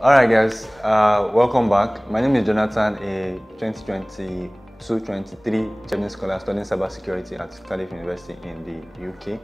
Alright guys, uh, welcome back. My name is Jonathan, a 2022-23 Chevening scholar studying cybersecurity at Cardiff University in the UK.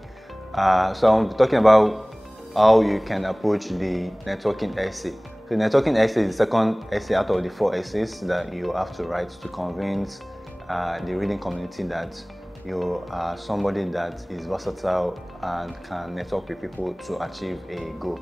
Uh, so be talking about how you can approach the networking essay. So networking essay is the second essay out of the four essays that you have to write to convince uh, the reading community that you are somebody that is versatile and can network with people to achieve a goal.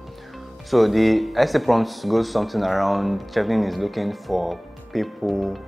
So the essay prompts goes something around Chevening is looking for people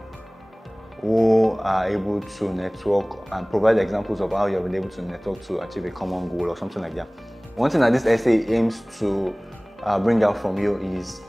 who are able to network and provide examples of how you have been able to network to achieve a common goal or something like that. One thing that this essay aims to uh, bring out from you is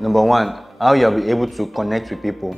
number one, how you have been able to connect with people.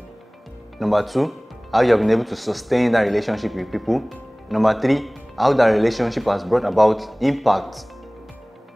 Number two, how you have been able to sustain that relationship with people. Number three, how that relationship has brought about impact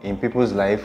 in people's life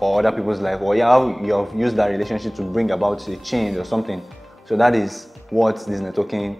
or other people's life, or how you have used that relationship to bring about a change or something. So that is what this networking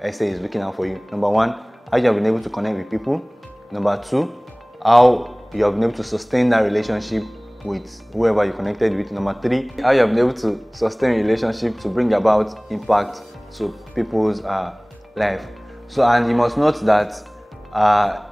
essay is looking out for you. Number one, how you have been able to connect with people. Number two, how you have been able to sustain that relationship with whoever you connected with. Number three, how you have been able to sustain a relationship to bring about impact to people's uh, life. So, and you must note that uh,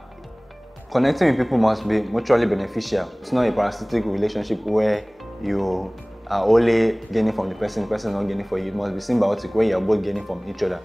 connecting with people must be mutually beneficial. It's not a parasitic relationship where you are only gaining from the person, the person is not gaining for you. It must be symbiotic where you are both gaining from each other.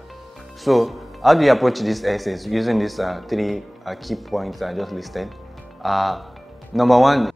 So, how do you approach these essays using these uh, three uh, key points I just listed? Uh, number one,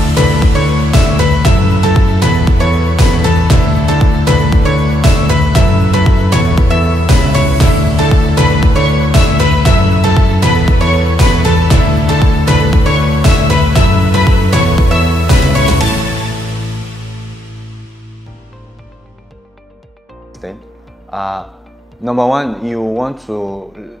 number one, you want to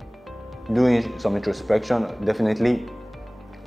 do some introspection. Definitely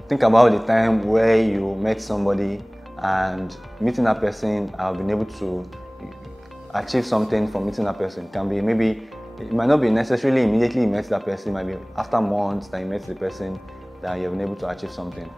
think about the time where you met somebody and meeting that person, I've been able to achieve something from meeting that person. Can be maybe it might not be necessarily immediately you met that person, it might be after months that you met the person that you've been able to achieve something.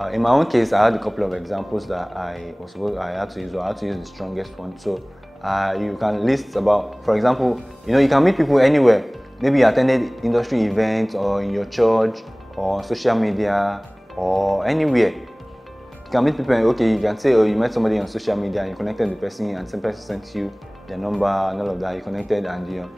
Uh, in my own case, I had a couple of examples that I was supposed I had to use, or I had to use the strongest one. So uh, you can list about, for example, you know, you can meet people anywhere. Maybe you attended industry events or in your church or social media or anywhere. You can meet people and okay, you can say, oh, you met somebody on social media and you connected the person and some person sent you their number and all of that. You connected and you know,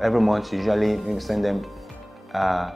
every month usually you send them uh,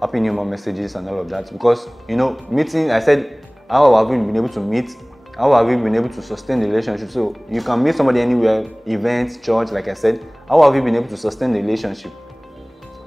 happy new month messages and all of that because you know meeting. I said, how have you been able to meet how have you been able to sustain the relationship? So you can meet somebody anywhere, events, church, like I said. How have you been able to sustain the relationship?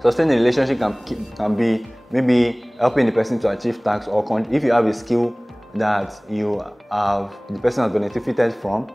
Sustain the relationship can, can be maybe helping the person to achieve tasks or if you have a skill that you have the person has benefited from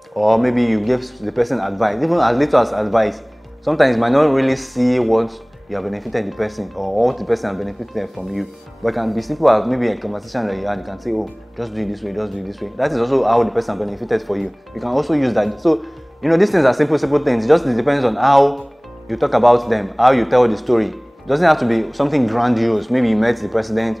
or maybe you give the person advice, even as little as advice. Sometimes you might not really see what you have benefited the person or what the person has benefited from you. But it can be simple as maybe a conversation that you had, you can say, oh, just do it this way, just do it this way. That is also how the person benefited for you. You can also use that. So, you know, these things are simple, simple things. It just depends on how you talk about them, how you tell the story. Doesn't have to be something grandiose. Maybe you met the president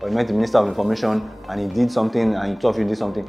or you met the minister of information and he did something and he told you did something.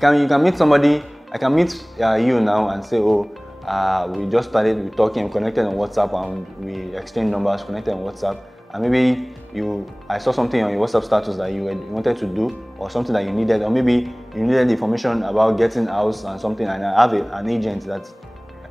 Can, you can meet somebody, I can meet uh, you now and say, oh, uh, we just started we talking, connected on WhatsApp and we exchanged numbers, connected on WhatsApp. And maybe you, I saw something on your WhatsApp status that you wanted to do, or something that you needed, or maybe you needed information about getting house and something, and I have a, an agent that,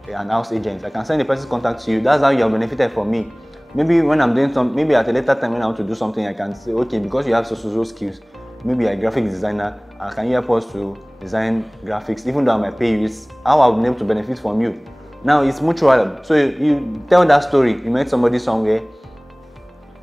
an house agent. I can send the person's contact to you. That's how you have benefited from me. Maybe when I'm doing some, maybe at a later time when I want to do something, I can say, okay, because you have social skills, maybe a graphic designer, uh, can you help us to design graphics, even though I might pay you, how I've been able to benefit from you. Now it's mutual. So you, you tell that story. You met somebody somewhere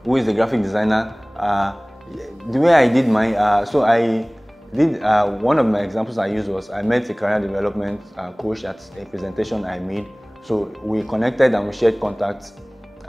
who is the graphic designer. Uh, the way I did my, uh, so I did uh, one of my examples I used was I met a career development uh, coach at a presentation I made. So we connected and we shared contacts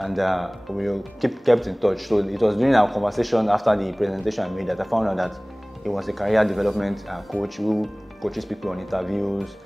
and uh, we keep kept in touch. So it was during our conversation after the presentation I made that I found out that he was a career development uh, coach who coaches people on interviews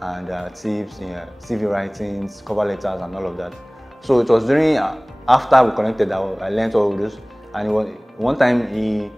and uh, tips, yeah, CV writings, cover letters, and all of that. So it was during uh, after we connected that I learned all of this. And was, one time he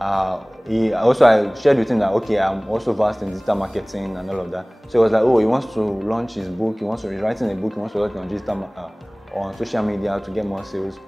uh, he also I shared with him that okay, I'm also vast in digital marketing and all of that. So he was like, oh, he wants to launch his book. He wants to he's writing a book. He wants to work on digital uh, on social media to get more sales.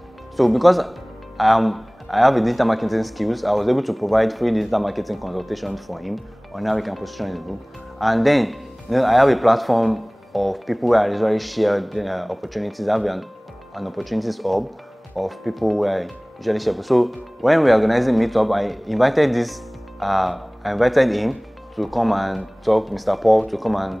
So because I am I have a digital marketing skills, I was able to provide free digital marketing consultations for him on how he can position his book. And then you know, I have a platform of people where I usually share uh, opportunities. I have an, an opportunities hub of people where I usually share. So when we are organizing meetup, I invited this, uh, I invited him to come and talk, Mr. Paul, to come and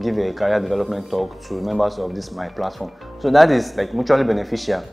give a career development talk to members of this my platform. So that is like mutually beneficial.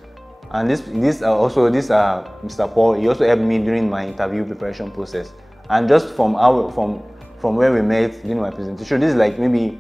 And this, this uh, also this uh, Mr. Paul, he also helped me during my interview preparation process. And just from our from from where we met during my presentation, this is like maybe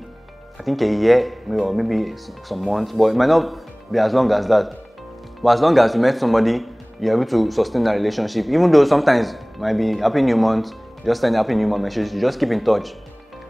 I think a year maybe, or maybe some months, but it might not be as long as that. But as long as you met somebody, you're able to sustain that relationship. Even though sometimes might be happy new month, just send happy new month message, you just keep in touch.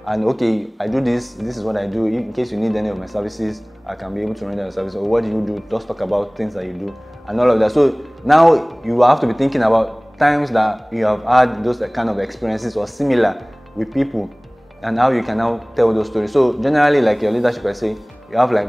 And okay, I do this, this is what I do. In case you need any of my services, I can be able to render the service. Or what do you do? Just talk about things that you do and all of that. So now you have to be thinking about times that you have had those kind of experiences or similar with people and how you can now tell those stories. So generally, like your leadership, I say you have like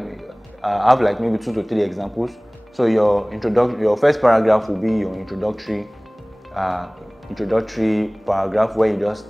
uh, have like maybe two to three examples. So your introduction, your first paragraph will be your introductory uh, introductory paragraph where you just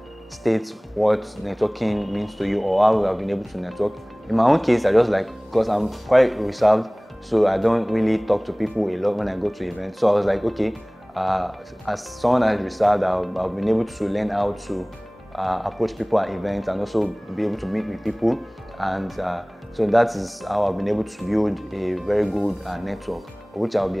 state what networking means to you or how you have been able to network. In my own case, I just like because I'm quite reserved, so I don't really talk to people a lot when I go to events. So I was like, okay, uh, as someone is reserved, I've, I've, been able to learn how to uh, approach people at events and also be able to meet with people. And uh, so that is how I've been able to build a very good uh, network, which I'll be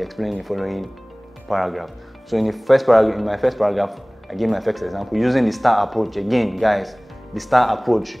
explaining in the following paragraph. So in the first paragraph, in my first paragraph, I gave my first example using the STAR approach. Again, guys, the STAR approach.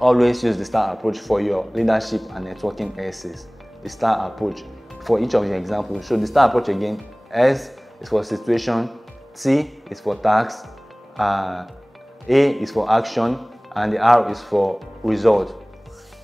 Always use the STAR approach for your leadership and networking essays. The STAR approach for each of your examples. So the STAR approach again, S is for situation, T is for task, uh, A is for action, and the R is for result.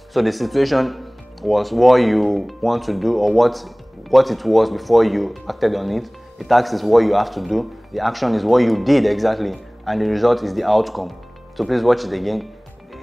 So the situation was what you want to do or what what it was before you acted on it. The task is what you have to do. The action is what you did exactly, and the result is the outcome. So please watch it again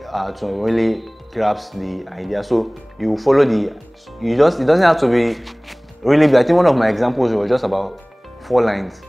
uh, to really grasp the idea. So you follow the. You just it doesn't have to be really. I think one of my examples was just about four lines,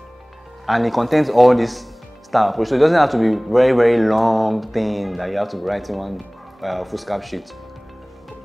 and it contains all this stuff. So it doesn't have to be very very long thing that you have to write in one uh, foolscap sheet.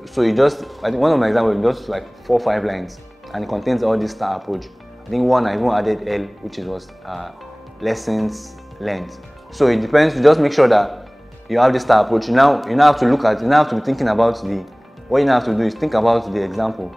So you just I think one of my examples just like four five lines, and it contains all this star approach. I think one I even added L, which is was uh, lessons learned. So it depends. You just make sure that you have this star approach. Now you now have to look at. You now have to be thinking about the. What you now have to do is think about the example.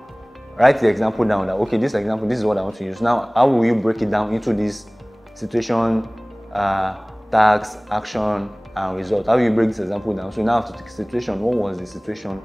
Write the example down. That okay, this example, this is what I want to use. Now, how will you break it down into this situation, uh, task, action, and result? How will you break this example down? So now have to take situation. What was the situation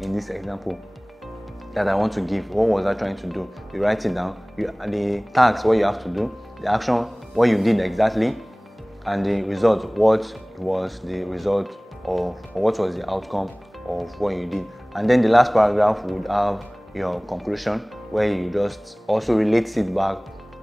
in this example? That I want to give. What was I trying to do? You write it down. You, the task, what you have to do. The action, what you did exactly. And the result, what was the result of, or what was the outcome of what you did. And then the last paragraph would have your conclusion, where you just also relate it back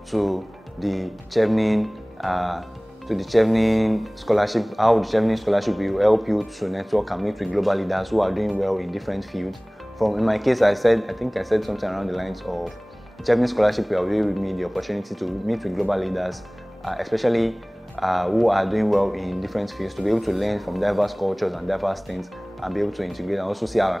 to the Chevening, uh, to the Chevening scholarship, how the Chevening scholarship will help you to network and meet with global leaders who are doing well in different fields from in my case, I said I think I said something around the lines of Chevening Scholarship will give me the opportunity to meet with global leaders, uh, especially uh, who are doing well in different fields, to be able to learn from diverse cultures and diverse things, and be able to integrate and also see how I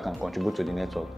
can contribute to the network.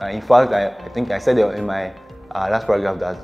Uh, in fact, I, I, think I said in my uh, last paragraph that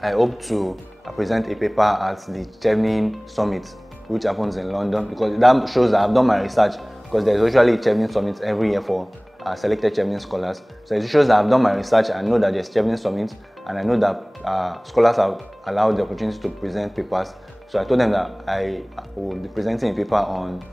I hope to present a paper at the Chevening Summit, which happens in London, because that shows that I've done my research. Because there's usually Chevening Summit every year for uh, selected Chevening scholars. So it shows that I've done my research. I know that there's Chevening Summit, and I know that uh, scholars are allowed the opportunity to present papers. So I told them that I will be presenting a paper on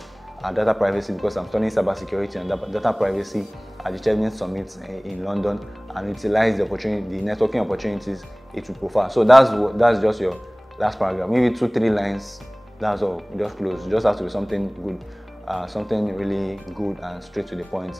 uh, data privacy because I'm studying cybersecurity and data privacy at the Chevening Summit in London and utilize the opportunity, the networking opportunities it will provide. So that's that's just your last paragraph. Maybe two, three lines. That's all. Just close. Just has to be something good, uh, something really good and straight to the point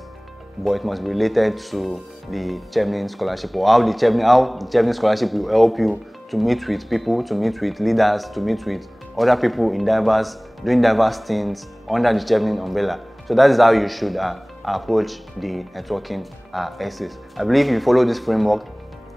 but it must be related to the Chevening scholarship or how the Chevening, how the Chevening scholarship will help you to meet with people, to meet with leaders, to meet with other people in diverse, doing diverse things under the Chevening umbrella. So that is how you should uh, approach the networking uh, essays. I believe if you follow this framework,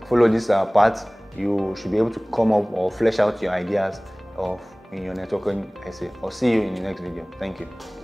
follow this uh, path, you should be able to come up or flesh out your ideas of in your networking essay. I'll see you in the next video. Thank you.